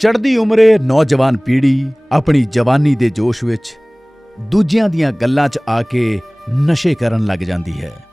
ਚੜ੍ਹਦੀ ਉਮਰੇ ਨੌਜਵਾਨ ਪੀੜ੍ਹੀ ਆਪਣੀ ਜਵਾਨੀ ਦੇ ਜੋਸ਼ ਵਿੱਚ ਦੂਜਿਆਂ ਦੀਆਂ ਗੱਲਾਂ 'ਚ ਆ ਕੇ ਨਸ਼ੇ ਕਰਨ ਲੱਗ ਜਾਂਦੀ ਹੈ।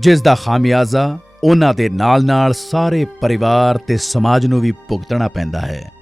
ਜਿਸ ਦਾ ਖਾਮਿਆਜ਼ਾ ਉਹਨਾਂ ਦੇ ਨਾਲ-ਨਾਲ ਸਾਰੇ ਪਰਿਵਾਰ ਤੇ ਸਮਾਜ ਨੂੰ ਵੀ ਭੁਗਤਣਾ ਪੈਂਦਾ ਹੈ।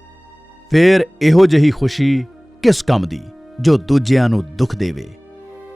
ਫਿਰ ਇਹੋ ਜਿਹੀ ਖੁਸ਼ੀ ਕਿਸ ਕੰਮ ਦੀ ਜੋ ਦੂਜਿਆਂ ਨੂੰ ਦੁੱਖ ਦੇਵੇ?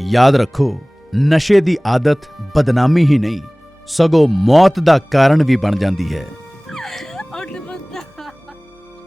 ਯਾਦ ਰੱਖੋ, ਨਸ਼ੇ ਦੀ ਆਦਤ ਬਦਨਾਮੀ ਹੀ ਨਹੀਂ, ਸਗੋਂ ਮੌਤ ਦਾ ਕਾਰਨ ਵੀ ਬਣ ਜਾਂਦੀ ਹੈ।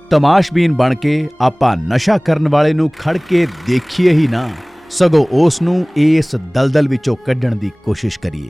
ਤਮਾਸ਼ਬੀਨ ਬਣ ਕੇ ਆਪਾਂ ਨਸ਼ਾ ਕਰਨ ਵਾਲੇ ਨੂੰ ਖੜ ਕੇ ਦੇਖੀਏ ਹੀ ਨਾ ਸਗੋਂ ਉਸ ਨੂੰ ਇਸ ਦਲਦਲ ਵਿੱਚੋਂ ਕੱਢਣ ਦੀ ਕੋਸ਼ਿਸ਼ ਕਰੀਏ।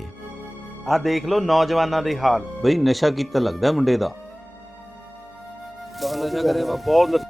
ਆ ਦੇਖ ਲਓ ਨੌਜਵਾਨਾਂ ਦੇ ਹਾਲ। ਬਈ ਨਸ਼ਾ ਕੀਤਾ ਲੱਗਦਾ ਮੁੰਡੇ ਦਾ।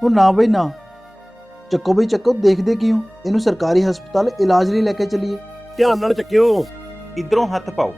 ਉਹ ਨਾ ਬਈ ਨਾ। ਚੱਕੋ ਬਈ ਚੱਕੋ ਦੇਖਦੇ ਕਿਉਂ? ਇਹਨੂੰ ਸਰਕਾਰੀ ਹਸਪਤਾਲ ਇਲਾਜ ਲਈ ਲੈ ਕੇ ਚਲੀਏ। ਧਿਆਨ ਨਾਲ ਚੱਕਿਓ। ਇਧਰੋਂ ਹੱਥ ਪਾਓ।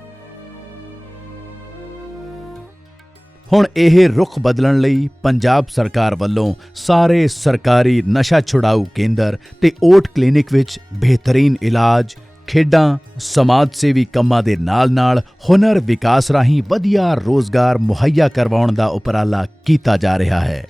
ਹੁਣ ਇਹ ਰੁਖ ਬਦਲਣ ਲਈ ਪੰਜਾਬ ਸਰਕਾਰ ਵੱਲੋਂ ਸਾਰੇ ਸਰਕਾਰੀ ਨਸ਼ਾ ਛੁਡਾਊ ਕੇਂਦਰ ਤੇ ਓਟ ਕਲੀਨਿਕ ਵਿੱਚ ਬਿਹਤਰੀਨ ਇਲਾਜ, ਖੇਡਾਂ ਸਮਾਜ ਸੇਵੀ ਕੰਮਾਂ ਦੇ ਨਾਲ-ਨਾਲ ਹੁਨਰ ਵਿਕਾਸ ਰਾਹੀਂ ਵਧੀਆ ਰੋਜ਼ਗਾਰ ਮੁਹੱਈਆ ਕਰਵਾਉਣ ਦਾ ਉਪਰਾਲਾ ਕੀਤਾ ਜਾ ਰਿਹਾ ਹੈ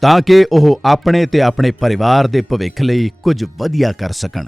ਤਾਂ ਕਿ ਉਹ ਆਪਣੇ ਤੇ ਆਪਣੇ ਪਰਿਵਾਰ ਦੇ ਭਵਿੱਖ ਲਈ ਕੁਝ ਵਧੀਆ ਕਰ ਸਕਣ।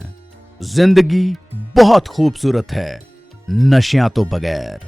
ਜ਼ਿੰਦਗੀ ਬਹੁਤ ਖੂਬਸੂਰਤ ਹੈ, ਨਸ਼ਿਆਂ ਤੋਂ ਬਗੈਰ।